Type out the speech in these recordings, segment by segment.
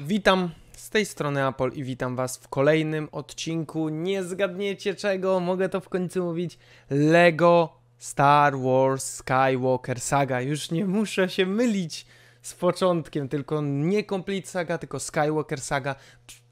Witam z tej strony Apple i witam was w kolejnym odcinku. Nie zgadniecie czego, mogę to w końcu mówić. Lego Star Wars Skywalker Saga. Już nie muszę się mylić z początkiem, tylko nie Complete Saga, tylko Skywalker Saga.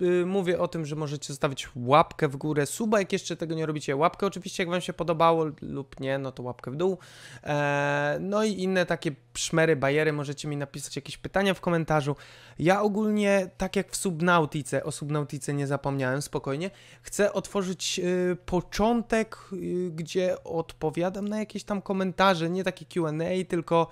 Yy, Mówię o tym, że możecie zostawić łapkę w górę, suba jak jeszcze tego nie robicie, łapkę oczywiście jak wam się podobało lub nie, no to łapkę w dół. Eee, no i inne takie szmery, bajery, możecie mi napisać jakieś pytania w komentarzu. Ja ogólnie, tak jak w Subnautice, o Subnautice nie zapomniałem, spokojnie, chcę otworzyć y, początek, y, gdzie odpowiadam na jakieś tam komentarze, nie takie Q&A, tylko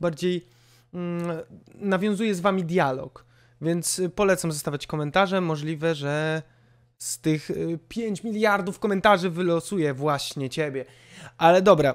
bardziej mm, nawiązuję z wami dialog. Więc y, polecam zostawiać komentarze. Możliwe, że z tych y, 5 miliardów komentarzy wylosuję właśnie ciebie. Ale dobra,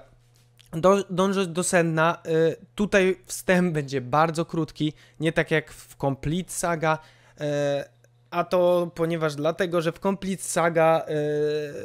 do, dążę do sedna. Y, tutaj wstęp będzie bardzo krótki, nie tak jak w Complete Saga. y, a to ponieważ dlatego, że w Complete Saga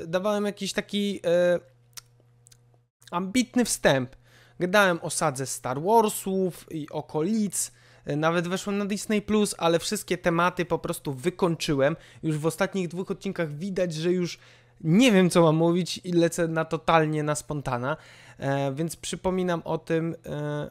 y, dawałem jakiś taki y, ambitny wstęp. Gadałem o sadze Star Warsów i okolic. y, Nawet weszłem na Disney Plus, ale wszystkie tematy po prostu wykończyłem. Już w ostatnich dwóch odcinkach widać, że już nie wiem, co mam mówić i lecę na totalnie na spontana. E, więc przypominam o tym, e,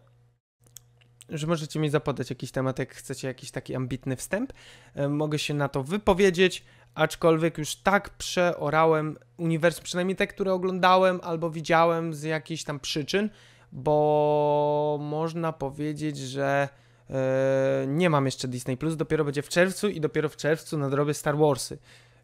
że możecie mi zapodać jakiś temat, jak chcecie jakiś taki ambitny wstęp. E, mogę się na to wypowiedzieć, aczkolwiek już tak przeorałem uniwersum, przynajmniej te, które oglądałem albo widziałem z jakichś tam przyczyn, bo można powiedzieć, że e, nie mam jeszcze Disney Plus, dopiero będzie w czerwcu i dopiero w czerwcu nadrobię Star Warsy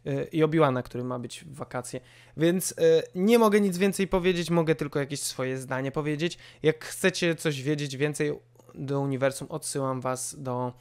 e, i Obi-Wana, który ma być w wakacje. Więc e, nie mogę nic więcej powiedzieć, mogę tylko jakieś swoje zdanie powiedzieć. Jak chcecie coś wiedzieć więcej do uniwersum, odsyłam was do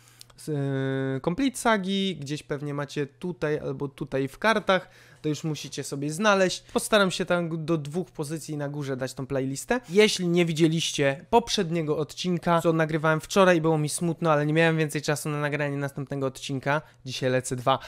Complete Sagi, gdzieś pewnie macie tutaj albo tutaj w kartach, to już musicie sobie znaleźć. Postaram się tam do dwóch pozycji na górze dać tą playlistę. Jeśli nie widzieliście poprzedniego odcinka, co nagrywałem wczoraj, było mi smutno, ale nie miałem więcej czasu na nagranie następnego odcinka. Dzisiaj lecę dwa.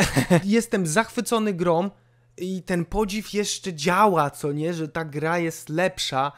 Jestem zachwycony grą i ten podziw jeszcze działa, co nie, że ta gra jest lepsza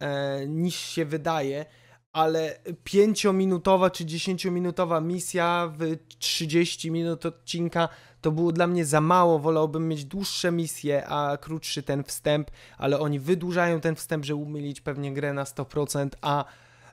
e, niż się wydaje, ale 5-minutowa czy 10-minutowa misja w 30 minut odcinka to było dla mnie za mało. Wolałbym mieć dłuższe misje, a krótszy ten wstęp, ale oni wydłużają ten wstęp, żeby umilić pewnie grę na 100%, a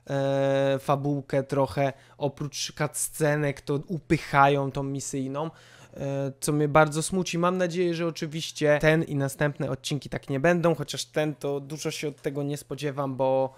e, fabułkę trochę oprócz cutscenek to upychają tą misyjną e, co mnie bardzo smuci. Mam nadzieję, że oczywiście ten i następne odcinki tak nie będą, chociaż ten to dużo się od tego nie spodziewam, bo,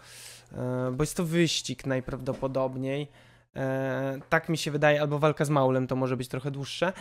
bo jest to wyścig najprawdopodobniej. E, tak mi się wydaje, albo walka z Maulem to może być trochę dłuższe.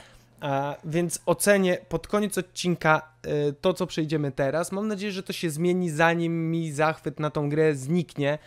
E, więc ocenię pod koniec odcinka e, to, co przejdziemy teraz. Mam nadzieję, że to się zmieni, zanim mi zachwyt na tą grę zniknie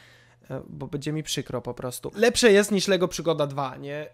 e, bo będzie mi przykro po prostu. Lepsze jest niż Lego Przygoda 2, nie?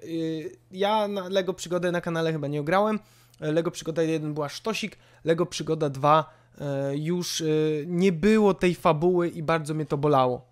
Ja na Lego Przygodę na kanale chyba nie grałem. E, Lego Przygoda 1 była sztosik, Lego Przygoda 2 e, już e, nie było tej fabuły i bardzo mnie to bolało.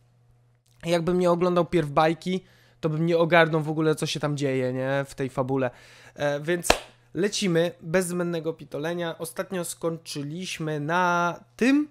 Jakbym nie oglądał pierw bajki, to bym nie ogarnął w ogóle, co się tam dzieje, nie? W tej fabule. E, Więc lecimy bez zbędnego pitolenia. Ostatnio skończyliśmy na tym,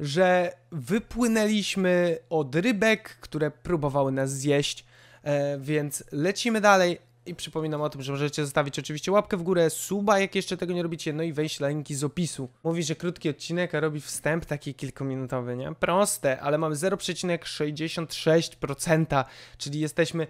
że wypłynęliśmy od rybek, które próbowały nas zjeść, e, więc lecimy dalej i przypominam o tym, że możecie zostawić oczywiście łapkę w górę, suba, jak jeszcze tego nie robicie, no i wejść linki z opisu. Mówi, że krótki odcinek, a robi wstęp taki kilkuminutowy, nie? Proste, ale mamy 0,66%, czyli jesteśmy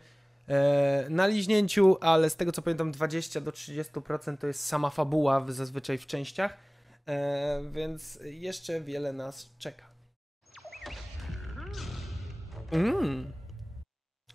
e, na liźnięciu, ale z tego co pamiętam 20 do 30% to jest sama fabuła w, zazwyczaj w częściach. E, więc jeszcze wiele nas czeka. Mm.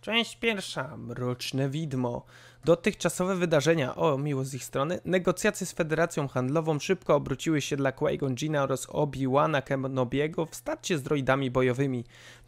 Część pierwsza. Mroczne widmo. Dotychczasowe wydarzenia, o miło z ich strony, negocjacje z Federacją Handlową szybko obróciły się dla Qui-Gon Jinna oraz Obi-Wana Kenobiego w starcie z droidami bojowymi.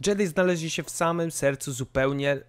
Jedi znaleźli się w samym sercu zupełnie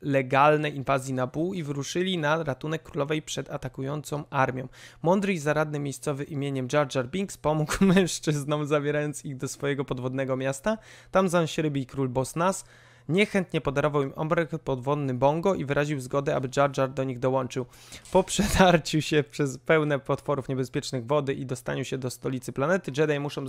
legalnej inwazji Naboo i wyruszyli na ratunek królowej przed atakującą armią. Mądry i zaradny miejscowy imieniem Jar Jar Binks pomógł mężczyznom, zabierając ich do swojego podwodnego miasta. Tam zaś rybi król Boss Nas niechętnie podarował im obrek podwodny Bongo i wyraził zgodę, aby Jar Jar do nich dołączył. Po przedarciu się przez pełne potworów niebezpiecznych wody i dostaniu się do stolicy planety, Jedi muszą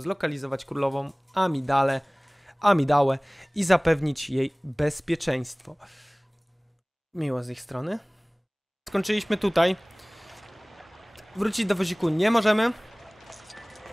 zlokalizować królową Amidale, Amidałę i zapewnić jej bezpieczeństwo. Miło z ich strony. skończyliśmy tutaj. Wrócić do woziku nie możemy.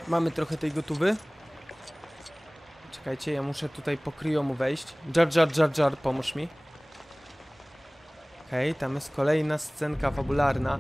Mamy trochę tej gotówy. Czekajcie, ja muszę tutaj po kryjomu wejść. Jar Jar Jar Jar, pomóż mi. Okej, tam jest kolejna scenka fabularna.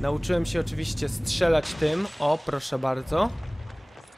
Nauczyłem się oczywiście strzelać tym. O, proszę bardzo.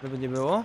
Żeby nie było.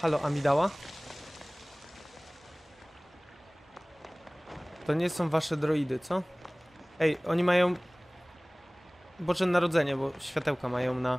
Halo, Amidała? To nie są wasze droidy, co? Ej, oni mają... Boże Narodzenie, bo światełka mają na...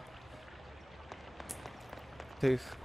tych...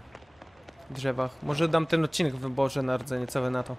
drzewach. Może dam ten odcinek w Boże Narodzenie, co wy na to?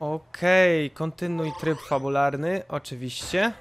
Okej, kontynuuj tryb fabularny, oczywiście.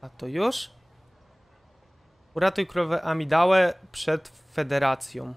A to już? Uratuj krowę Amidałę przed Federacją.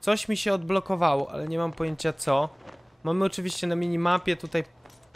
Coś mi się odblokowało, ale nie mam pojęcia co. Mamy oczywiście na minimapie tutaj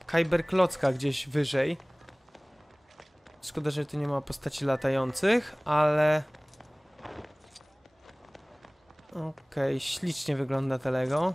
Kyber Klocka gdzieś wyżej. Szkoda, że tu nie ma postaci latających, ale... Okej, ślicznie wygląda Telego.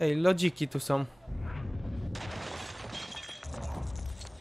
Ej, lodziki tu są.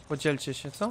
Podzielcie się, co?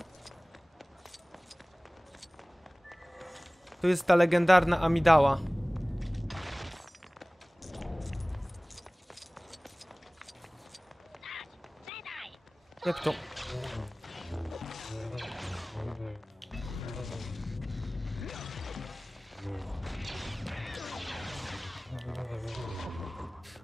Tu jest ta legendarna Amidała. Jak to?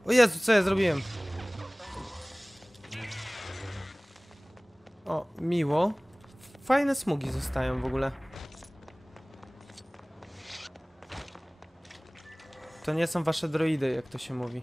O Jezu, co ja zrobiłem? O, miło. Fajne smugi zostają w ogóle. To nie są wasze droidy, jak to się mówi.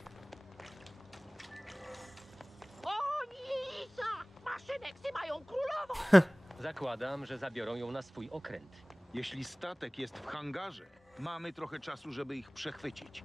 O Nisa! Maszyneksy mają królową! Zakładam, że zabiorą ją na swój okręt. Jeśli statek jest w hangarze, mamy trochę czasu, żeby ich przechwycić.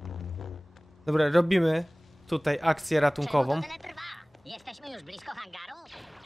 Dobra, robimy tutaj akcję ratunkową. Czemu to tyle trwa? Jesteśmy już blisko hangaru?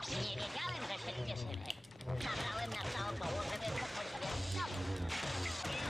Nie wiedziałem, że się spieszymy. Zabrałem nas naokoło, żeby kopnąć sobie znowu.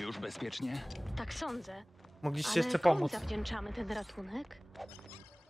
Już bezpiecznie? Tak sądzę. Mogliście Ale jeszcze komu pomóc. zawdzięczamy ten ratunek?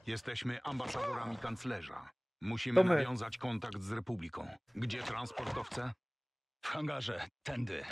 Jesteśmy ambasadorami kanclerza. Musimy To my. nawiązać kontakt z Republiką. Gdzie transportowce? W hangarze, tędy.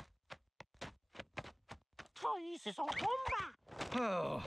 Twoisy są bomba! O,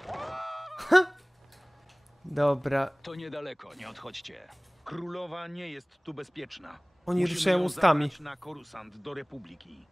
Dobra, to niedaleko, nie odchodźcie. Królowa nie jest tu bezpieczna. oni Musimy ruszają ją ustami. zabrać na Korusant do Republiki.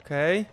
Okej.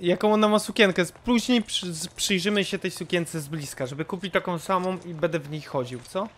Jaką ona ma sukienkę? Później przy, przyjrzymy się tej sukience z bliska, żeby kupić taką samą i będę w niej chodził, co?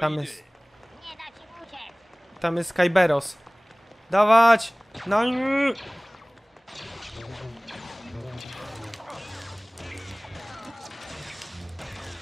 Tam jest, tam jest Kyberos. Dawać! No!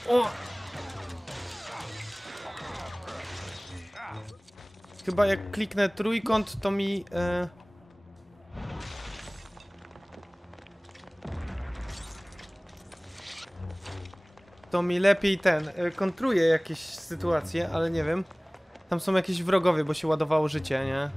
O! Chyba jak kliknę trójkąt, to mi... E... To mi lepiej ten, e, kontruje jakieś sytuacje, ale nie wiem. Tam są jakieś wrogowie, bo się ładowało życie, nie?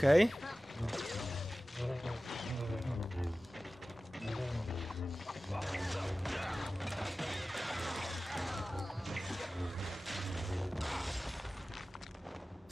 Nie tak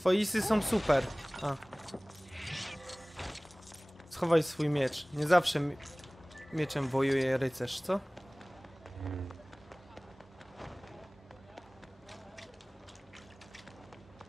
Twoisy są super. A. Schowaj swój miecz. Nie zawsze mi mieczem wojuje rycerz, co?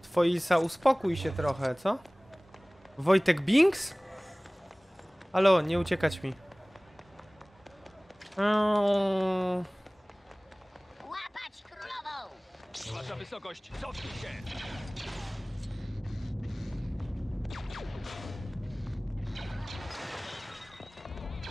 Twoisa, uspokój się trochę, co? Wojtek Binks? Halo, nie uciekać mi. Eee, Łapać królową! Wasza wysokość, cofnij się!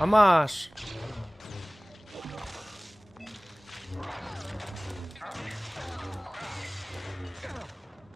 A masz!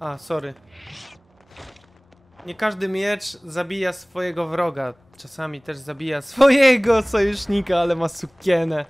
A, sorry. Nie każdy miecz zabija swojego wroga. Czasami też zabija swojego sojusznika, ale ma sukienę.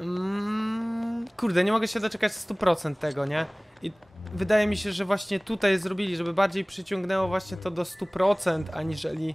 Mm, kurde, nie mogę się doczekać 100% tego, nie? I wydaje mi się, że właśnie tutaj zrobili, żeby bardziej przyciągnęło właśnie to do 100%, aniżeli...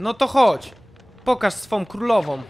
No to chodź! Pokaż swą królową.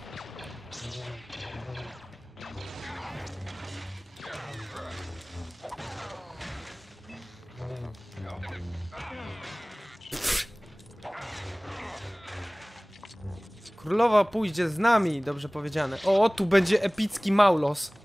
Królowa pójdzie z nami, dobrze powiedziane. O, tu będzie epicki Maulos.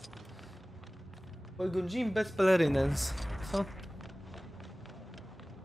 Polygon bez pelerynens. Co?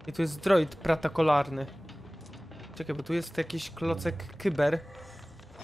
I tu jest droid protokolarny. Czekaj, bo tu jest jakiś klocek kyber.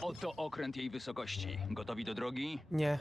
Oto okręt jej wysokości. Gotowi do drogi? Nie.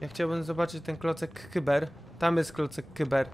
Ja chciałbym zobaczyć ten klocek kyber. Tam jest klocek kyber.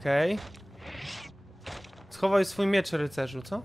Okej. Schowaj swój miecz, rycerzu, co?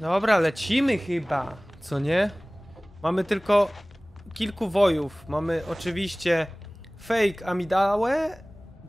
Dobra, lecimy chyba, co nie? Mamy tylko kilku wojów. Mamy oczywiście fake Amidałę,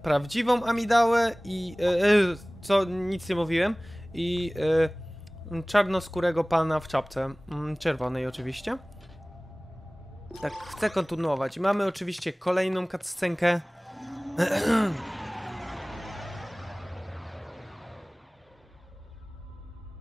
prawdziwą Amidałę i... E, e, co, nic nie mówiłem. I e, czarnoskórego pana w czapce. Czerwonej oczywiście. Tak, chcę kontynuować. Mamy oczywiście kolejną cutscenkę.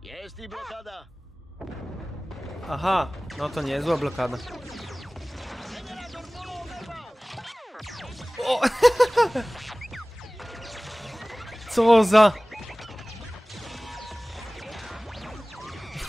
Jest i blokada. Aha, no to nie zła blokada. O! Co za...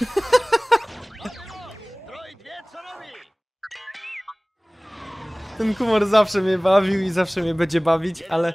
Ten humor zawsze mnie bawił i zawsze mnie będzie bawić, ale...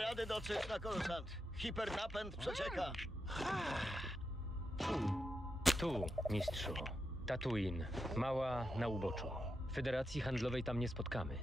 Hipernapęd przeczeka. Tu, mistrzu. Tatooine. Mała na uboczu. Federacji Handlowej tam nie spotkamy.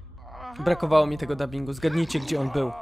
Brakowało mi tego dubbingu. Zgadnijcie, gdzie on był.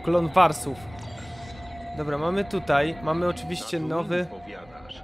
W Klon Warsów. Dobra, mamy tutaj, mamy oczywiście nowy... Powiadasz.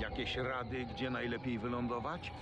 Jakieś rady, gdzie najlepiej wylądować?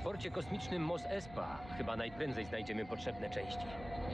W porcie kosmicznym Mos Espa chyba najprędzej znajdziemy potrzebne części.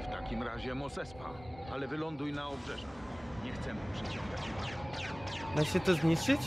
W takim razie Mosespa, ale wyląduj na obrzeżach. Nie chcemy przyciągać uwagi. Da się to zniszczyć?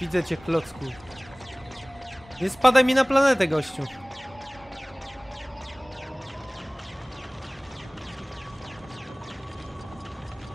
Widzę cię, klocku. Nie spadaj mi na planetę, gościu.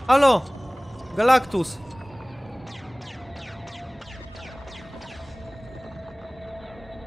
Halo! Galactus!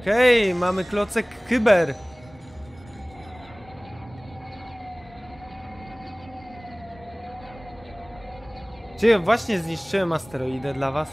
Hej, mamy klocek kyber. Czy właśnie zniszczyłem asteroidę dla was?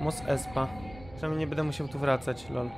Mos Espa. Przynajmniej nie będę musiał tu wracać, lol.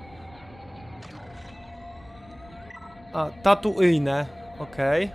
A, Tatooine. Okej.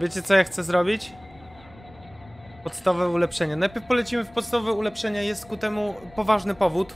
Wiecie co ja chcę zrobić? Podstawowe ulepszenia. Najpierw polecimy w podstawowe ulepszenia. Jest ku temu poważny powód.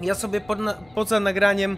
Ja sobie po, poza nagraniem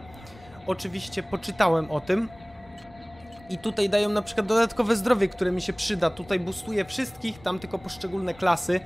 oczywiście poczytałem o tym. I tutaj dają na przykład dodatkowe zdrowie, które mi się przyda. Tutaj boostuje wszystkich, tam tylko poszczególne klasy.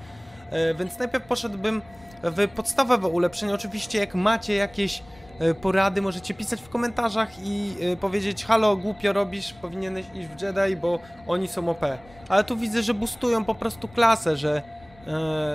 E, więc najpierw poszedłbym w podstawowe ulepszenia. Oczywiście jak macie jakieś e, porady, możecie pisać w komentarzach i e, powiedzieć halo, głupio robisz, powinieneś iść w Jedi, bo oni są OP. Ale tu widzę, że boostują po prostu klasę, że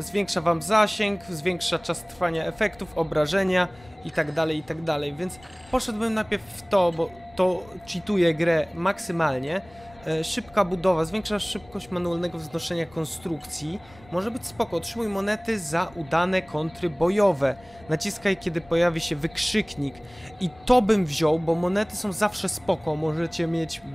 zwiększa wam zasięg, zwiększa czas trwania efektów, obrażenia i tak dalej, i tak dalej. Więc poszedłbym najpierw w to, bo to cheatuje grę maksymalnie. E, szybka budowa, zwiększa szybkość manualnego wznoszenia konstrukcji. Może być spoko, otrzymuj monety za udane kontry bojowe. Naciskaj, kiedy pojawi się wykrzyknik. I to bym wziął, bo monety są zawsze spoko, możecie mieć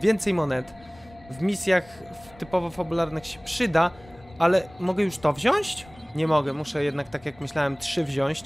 więcej monet. W misjach typowo fabularnych się przyda, ale mogę już to wziąć? Nie mogę, muszę jednak tak jak myślałem trzy wziąć.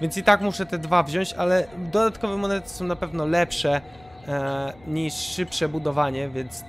Więc i tak muszę te dwa wziąć, ale dodatkowe monety są na pewno lepsze e, niż szybsze budowanie, więc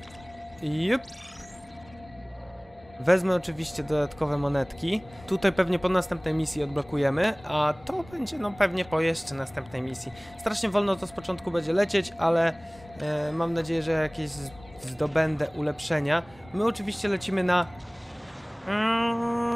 Jup. Wezmę oczywiście dodatkowe monetki. Tutaj pewnie po następnej misji odblokujemy, a to będzie no pewnie po jeszcze następnej misji. Strasznie wolno to z początku będzie lecieć, ale e, mam nadzieję, że jakieś zdobędę ulepszenia. My oczywiście lecimy na... Mm,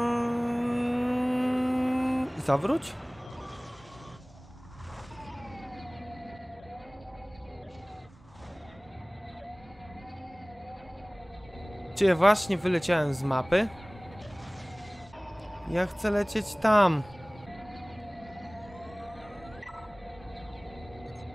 Zawróć? Gdzie właśnie wyleciałem z mapy? Ja chcę lecieć tam.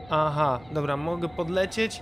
Aha, dobra, mogę podlecieć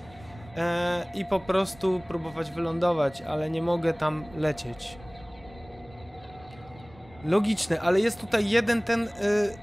e, i po prostu próbować wylądować, ale nie mogę tam lecieć. Logiczne, ale jest tutaj jeden ten y,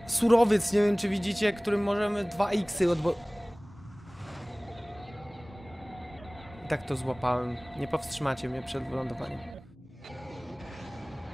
surowiec, nie wiem czy widzicie, którym możemy 2x odbo... I tak to złapałem. Nie powstrzymacie mnie przed wylądowaniem.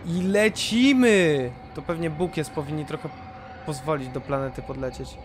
I lecimy! To pewnie Bóg jest, powinni trochę pozwolić do planety podlecieć.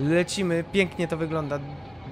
Lecimy, pięknie to wygląda.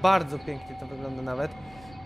Bardzo pięknie to wygląda nawet.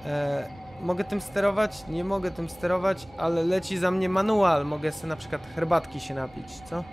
E, mogę tym sterować? Nie mogę tym sterować, ale leci za mnie manual. Mogę sobie na przykład herbatki się napić, co?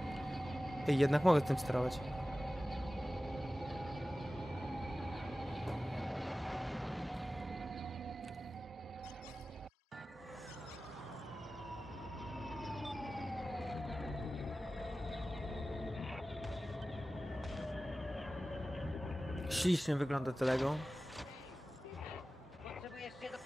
Ej, jednak mogę tym sterować. Ślicznie wygląda to Lego.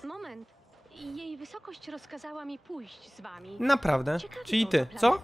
Moment. Jej wysokość rozkazała mi pójść z wami. Naprawdę? Ciekawi Czyli ty, co?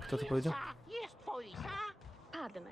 Kto to powiedział? Padme.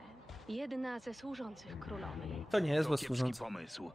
Jedna ze służących królowej. To nie jest złe kiepski służące. pomysł.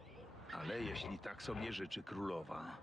Ale jeśli tak sobie życzy królowa...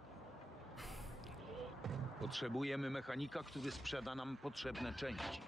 Potrzebujemy mechanika, który sprzeda nam potrzebne części.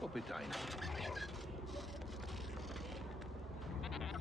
Popytajmy.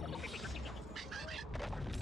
Ops, przepraszam. Kurs na drugą półkulę? Daj wytnąć temu, co masz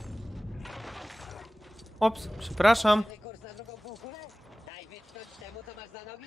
za nogi.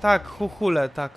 Tak, chuchule, tak.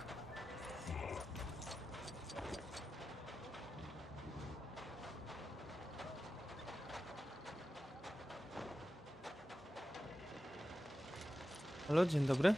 Halo, dzień dobry.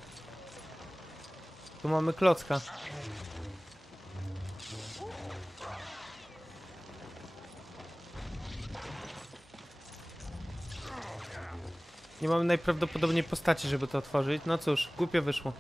Tu mamy klocka. Nie mamy najprawdopodobniej postaci, żeby to otworzyć. No cóż, głupio wyszło.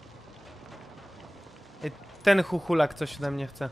Ej, Ten chuchulak coś ode mnie chce.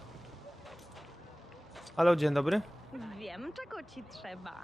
Halo, dzień dobry. Wiem, czego ci trzeba.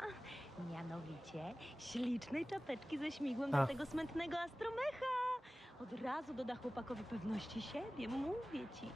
Mianowicie ślicznej czapeczki ze śmigłem A. do tego smętnego astromecha. Od razu doda chłopakowi pewności siebie, mówię ci.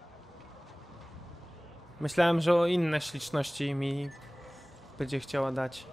Myślałem, że o inne śliczności mi będzie chciała dać.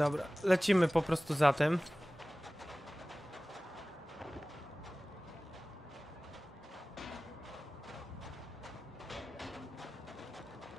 Dobra, lecimy po prostu za tym.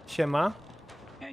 Siema.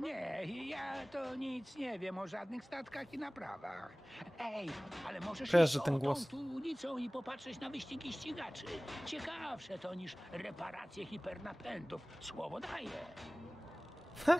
Nie, ja to nic nie wiem o żadnych statkach i naprawach. Ej, ale możesz Kojarzę ten głos. tą ulicą i popatrzeć na wyścigi ścigaczy. Ciekawsze to niż reparacje hipernapędów. Słowo daję. Ha.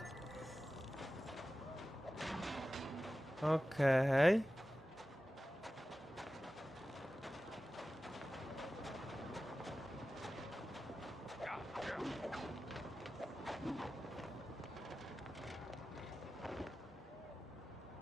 Okej.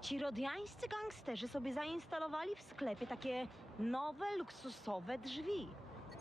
Ci rodiańscy gangsterzy sobie zainstalowali w sklepie takie nowe, luksusowe drzwi.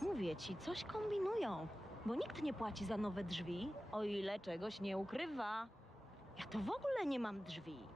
Mówię ci, coś kombinują, bo nikt nie płaci za nowe drzwi, o ile czegoś nie ukrywa. Ja to w ogóle nie mam drzwi.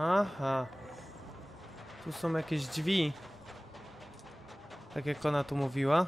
Aha. Tu są jakieś drzwi. Tak jak ona tu mówiła.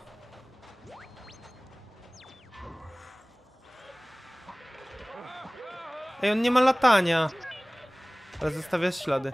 Ej, on nie ma latania. Ale zostawia ślady.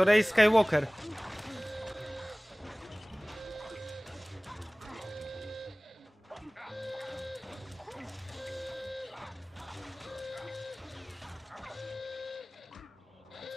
To Rey Skywalker.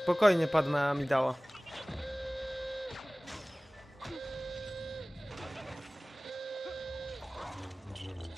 Spokojnie Padma mi dała.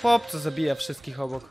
Pop, co zabija wszystkich obok.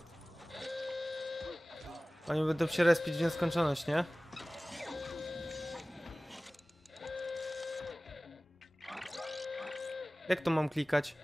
Oni będą się respić w nieskończoność, nie? Jak to mam klikać?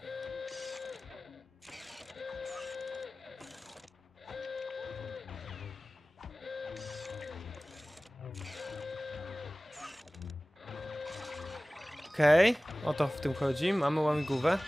Okej, o to w tym chodzi. Mamy łamigłówę.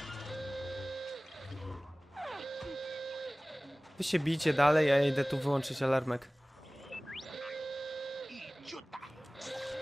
Wy się bijcie dalej, ja idę tu wyłączyć alarmek.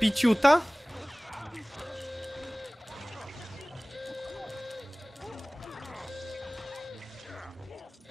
Piciuta?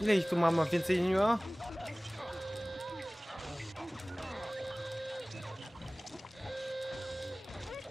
Ile ich tu mama? Więcej nie ma?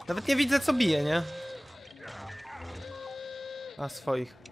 Nawet nie widzę co bije, nie? A swoich.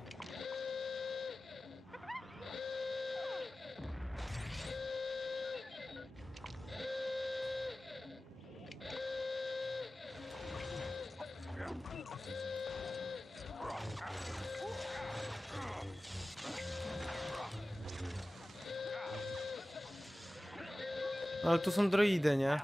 Tu są droidy, nie?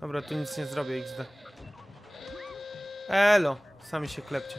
Dobra, tu nic nie zrobię, XD. Elo, sami się klepcie.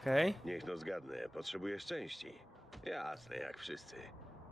Okej. Niech no zgadnę, potrzebujesz części. Jasne, jak wszyscy.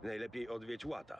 Najlepiej odwiedź Łata.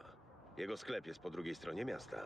Jego sklep jest po drugiej stronie miasta.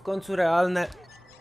W końcu realne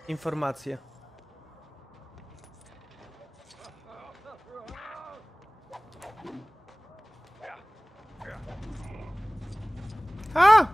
informacje. A!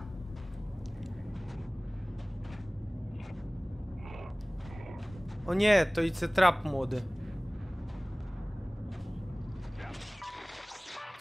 O nie, to idzie trap młody.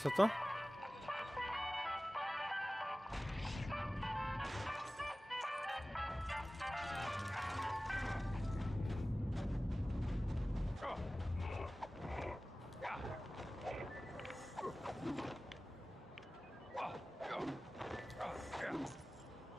Co to?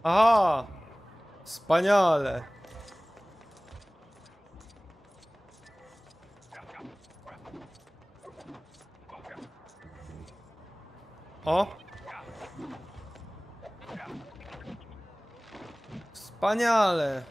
Aha! Wspaniale! O! Wspaniale!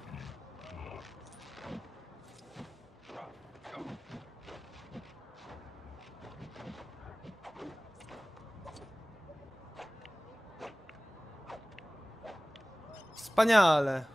Wspaniale!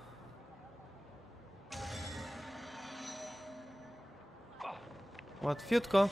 Łatwiutko.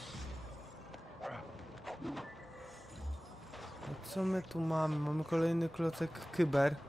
Co my tu mamy? Mamy kolejny klocek kyber.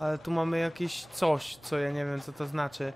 Ale tu mamy jakieś coś, co ja nie wiem co to znaczy.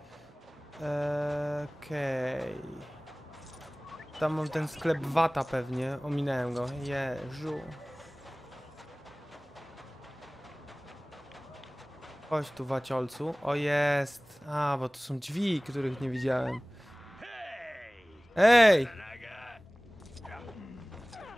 Okej. Tam mam ten sklep Wata pewnie. Ominąłem go. Jeżu. Chodź tu waciolcu. O jest. A, bo to są drzwi, których nie widziałem. Ej!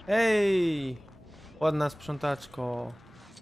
Ej! Ładna sprzątaczko.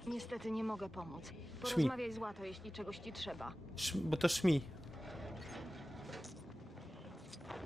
Niestety nie mogę pomóc. Szmi. Porozmawiaj z Łato, jeśli czegoś ci trzeba. Sz bo to szmi.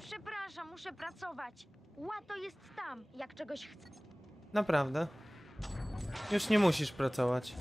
Przepraszam, muszę pracować. Łato jest tam, jak czegoś chce. Naprawdę. Już nie musisz pracować.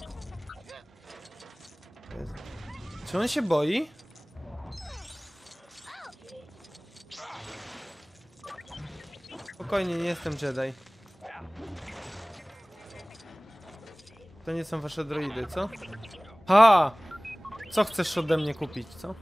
Czy on się boi? Spokojnie, nie jestem Jedi. To nie są wasze droidy, co? Ha! Co chcesz ode mnie kupić, co?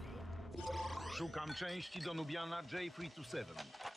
Szukam części do Nubiana J327.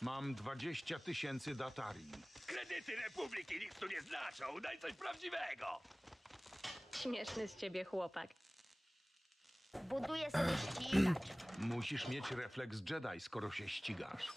Mam 20 tysięcy datarii. Kredyty Republiki nic tu nie znaczą. Daj coś prawdziwego. Śmieszny z ciebie chłopak. Buduję sobie ścigacz. Musisz mieć refleks Jedi, skoro się ścigasz.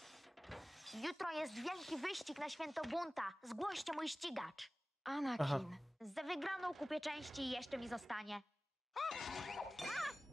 Jutro jest wielki wyścig na święto bunta. Zgłoście mój ścigacz. Anakin. Aha. Za wygraną kupię części i jeszcze mi zostanie.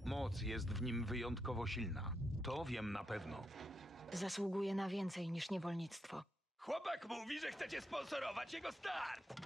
Moc jest w nim wyjątkowo silna. To wiem na pewno. Zasługuje na więcej niż niewolnictwo. Chłopak mówi, że chcecie sponsorować jego start.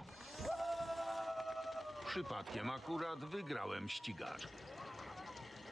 Przypadkiem akurat wygrałem ścigacz.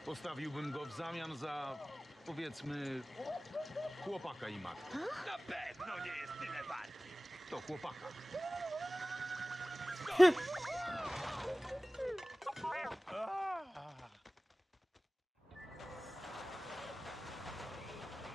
Postawiłbym go w zamian za, powiedzmy, chłopaka i matkę. Na pewno nie jest tyle wart. To chłopaka.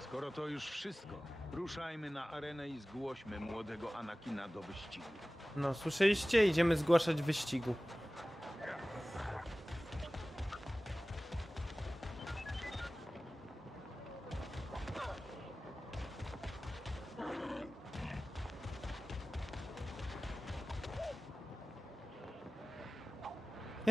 Skoro to już wszystko, ruszajmy na arenę i zgłośmy młodego Anakina do wyścigu. No, słyszeliście? Idziemy zgłaszać wyścigu.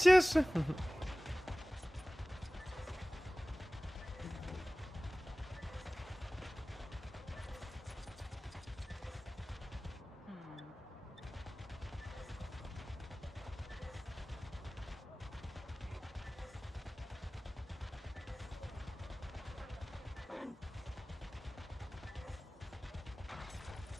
Cieszę!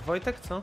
Wojtek, co?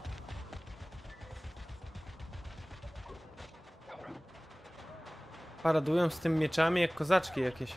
Paradują z tym mieczami jak kozaczki jakieś.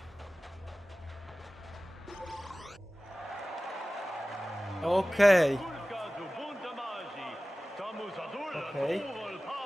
Okej. Okej.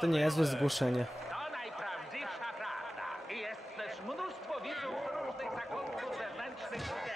To nie jest złe zgłoszenie. To najprawdziwsza prawda. I jest też mnóstwo widzów różnych zakątków zewnętrznych mnie.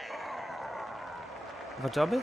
Dwa joby?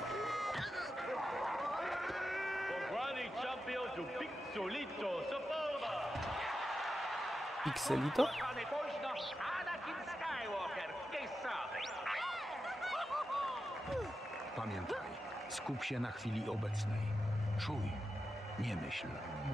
Pixelito? Pany późno, Anakin Skywalker, miejscowy. Pamiętaj, skup się na chwili obecnej. Czuj, nie myśl.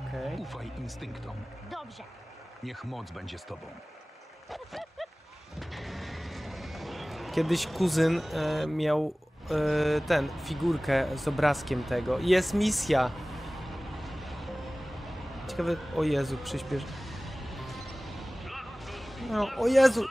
Okej. Ufaj instynktom. Dobrze. Niech moc będzie z tobą. Kiedyś kuzyn e, miał e, ten, figurkę z obrazkiem tego. Jest misja! Ciekawe, o Jezu, przyspiesz. No, o Jezu!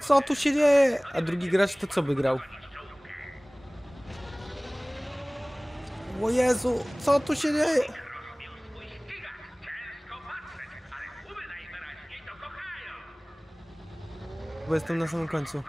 Co tu się dzieje? A drugi gracz to co by grał? O Jezu, co tu się dzieje? Bo jestem na samym końcu.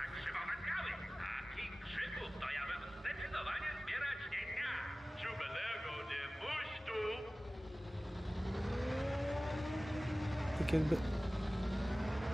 Tak jakby...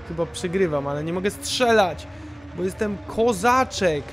Chyba przegrywam, ale nie mogę strzelać, bo jestem kozaczek.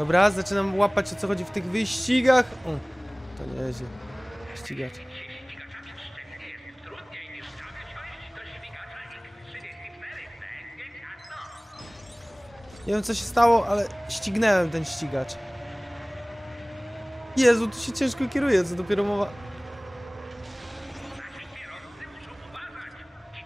Dobra, zaczynam łapać o co chodzi w tych wyścigach. O, to nieźle. Ścigacz. Nie wiem co się stało, ale ścignąłem ten ścigacz. Jezu, tu się ciężko kieruje, co dopiero mowa.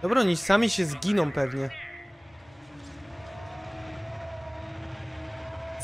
Dobra, oni sami się zginą pewnie.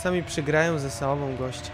Sami przegrają ze sobą lepiej.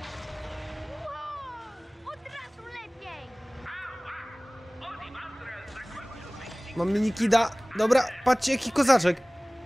Mam minikida. Dobra, patrzcie jaki kozaczek.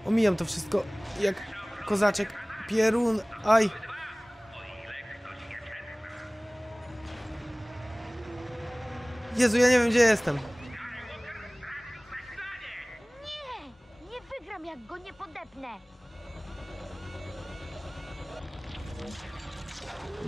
Omijam to wszystko. Jak kozaczek. Pierun. Aj. Jezu, ja nie wiem gdzie jestem.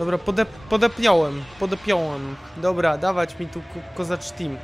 Dobra, podep podepniałem. Podepiąłem. Dobra, dawać mi tu ko kozacz team.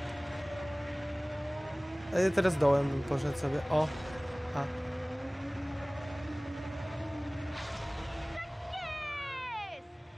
A ja teraz dołem bym poszedł sobie. O. A.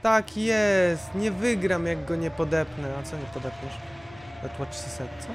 Tak jest! Nie wygram jak go nie podepnę. A co nie podepniesz? Letwatch set, co?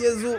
Jezu!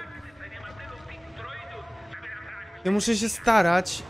Ja muszę się starać.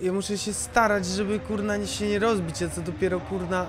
Ja muszę się starać, żeby kurna się nie rozbić, a co dopiero kurna...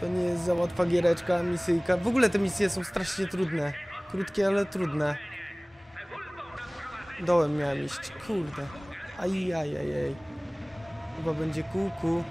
To nie jest za łatwa giereczka, misyjka. W ogóle te misje są strasznie trudne. Krótkie, ale trudne. Dołem miałem iść, kurde. Ajajajaj. Chyba będzie kuku.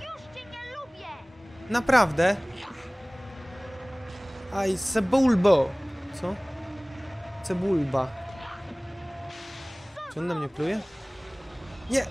Już cię nie lubię! Naprawdę? Aj, cebulbo. Co? Cebulba. Czy on na mnie pluje? Nie!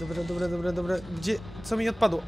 Dobra, dobra, dobra, dobra. Gdzie? Co mi odpadło?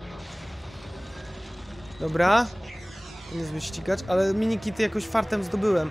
Dobra. Niezły ścigacz, ale minikity jakoś fartem zdobyłem.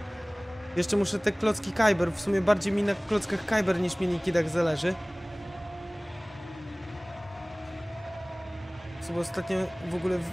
Jeszcze muszę te klocki Kyber. W sumie bardziej mi na klockach Kyber niż minikitach zależy. Co ostatnio w ogóle... W...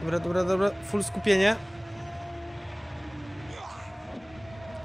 Dobra, dobra, dobra, full skupienie.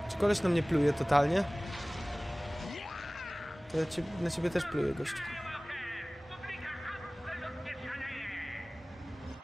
Czy koleś na mnie pluje totalnie? To ja cię, na ciebie też pluję, gościu.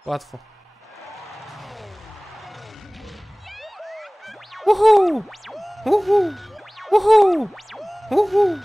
Łatwo. Uhu! Uhu! Uhu! Uhu!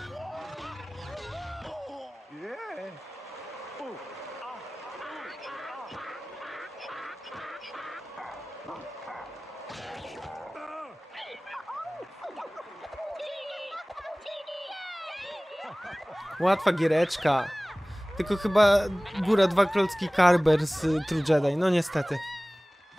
Łatwa giereczka. Tylko chyba góra dwa klocki Karber z True Jedi. No niestety.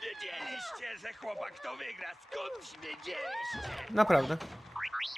Wiedzieliście, że chłopak to wygra. Skądś wiedzieliście? Naprawdę.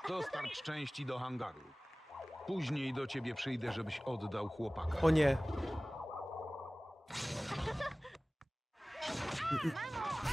Dostarcz części do hangaru. Później do ciebie przyjdę, żebyś oddał chłopaka. O nie.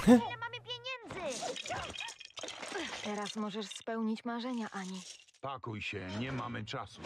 Ile mamy pieniędzy? Teraz możesz spełnić marzenia, Ani. Pakuj się, nie mamy czasu.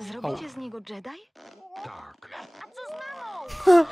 Zrobicie z niego Jedi? Tak. A co z mamą?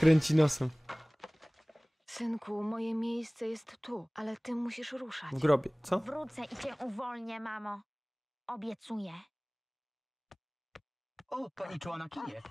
Kręci nosem. Synku, moje miejsce jest tu, ale ty musisz ruszać. W grobie. Co? Wrócę i cię uwolnię, mamo. Obiecuję. O, pani Człanakinie.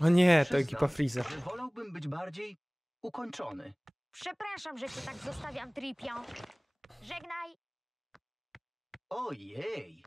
O nie, to Przyznam, ekipa Freeza. że Wolałbym być bardziej ukończony. Przepraszam, że cię tak zostawiam, Tripio. Żegnaj. Ojej.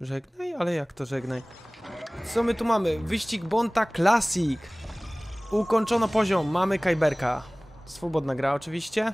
Żegnaj? Ale jak to żegnaj? Co my tu mamy? Wyścig Bonta Classic. Ukończono poziom. Mamy Kajberka. Swobodna gra oczywiście.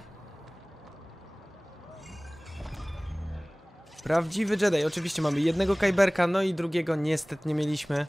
Prawdziwy Jedi. Oczywiście mamy jednego Kajberka, no i drugiego niestety nie mieliśmy.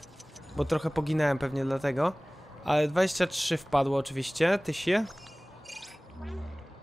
Bo trochę poginąłem pewnie dlatego. Ale 23 wpadło oczywiście. Tysie.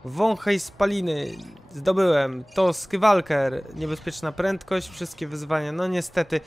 Wąchaj spaliny. Zdobyłem. To Skywalker. Niebezpieczna prędkość. Wszystkie wyzwania. No niestety.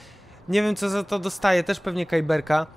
Nie wiem co za to dostaję. Też pewnie Kajberka.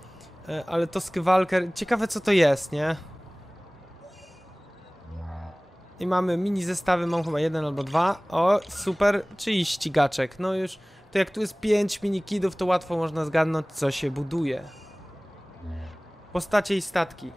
E, Ale to Skywalker. Ciekawe co to jest, nie? I mamy mini zestawy. Mam chyba jeden albo dwa. O, super. Czyli ścigaczek. No już. To jak tu jest 5 mini kidów, to łatwo można zgadnąć co się buduje. Postacie i statki.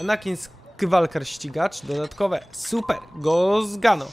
Anakin Skywalker ścigacz, dodatkowe. Super, go zgano.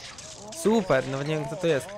Super, nawet nie wiem kto to jest.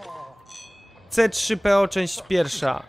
C3PO część pierwsza.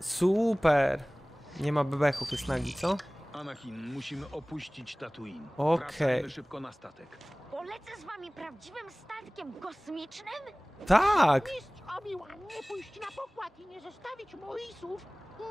Super. Nie ma bebechów, jest nagi, co? Anakin, musimy opuścić Tatooine. Okej. Wracajmy szybko na statek. Polecę z wami prawdziwym statkiem kosmicznym? Tak! Mistrz Obi-Wan nie pójść na pokład i nie zostawić Moisów.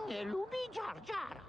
Nie lubi Jar Jara.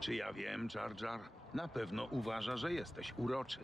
Czy ja wiem, Jar Jar? Na pewno uważa, że jesteś uroczy.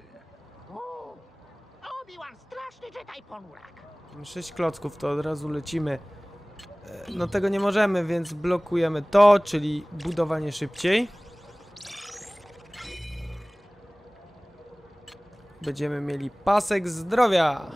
O, Obi-Wan straszny Jedi ponurak. 6 klocków, to od razu lecimy. E, No tego nie możemy, więc blokujemy to, czyli budowanie szybciej. Będziemy mieli pasek zdrowia.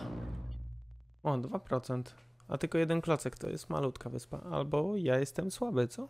O, 2%. A tylko jeden klocek, to jest malutka wyspa. Albo ja jestem słaby, co?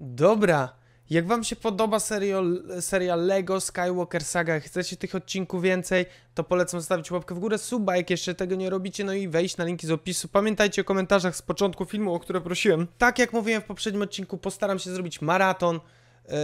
Dobra. Jak wam się podoba serial, seria Lego Skywalker Saga, chcecie tych odcinków więcej, to polecam zostawić łapkę w górę, suba, jak jeszcze tego nie robicie, no i wejść na linki z opisu. Pamiętajcie o komentarzach z początku filmu, o które prosiłem. Tak jak mówiłem w poprzednim odcinku, postaram się zrobić maraton yy,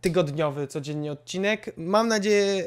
tygodniowy, codziennie odcinek. Mam nadzieję,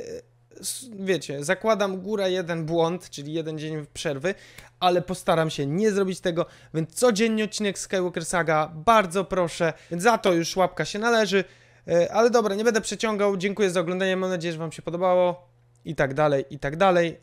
wiecie, zakładam góra jeden błąd, czyli jeden dzień przerwy, ale postaram się nie zrobić tego, więc codziennie odcinek Skywalker Saga, bardzo proszę, za to już łapka się należy, E, ale dobra, nie będę przeciągał, dziękuję za oglądanie, mam nadzieję, że wam się podobało i tak dalej, i tak dalej.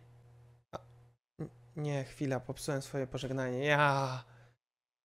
Nie, chwila, popsułem swoje pożegnanie, ja...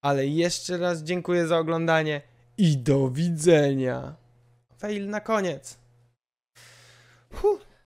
Ale jeszcze raz dziękuję za oglądanie i do widzenia. Fail na koniec. Huh.